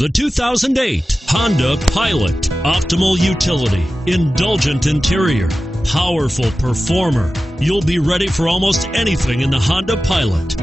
The 2008 Honda Pilot. Optimal utility, indulgent interior, powerful performer. You'll be ready for almost anything in the Honda Pilot.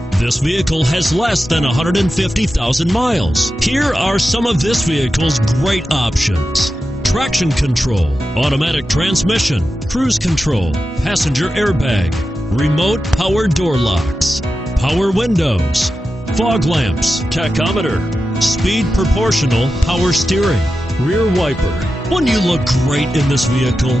This vehicle has less than 150,000 miles. Here are some of this vehicle's great options. Traction control, automatic transmission, cruise control, passenger airbag, remote power door locks, power windows, fog lamps, tachometer, speed proportional power steering, rear wiper. Wouldn't you look great in this vehicle?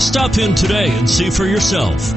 Stop in today and see for yourself.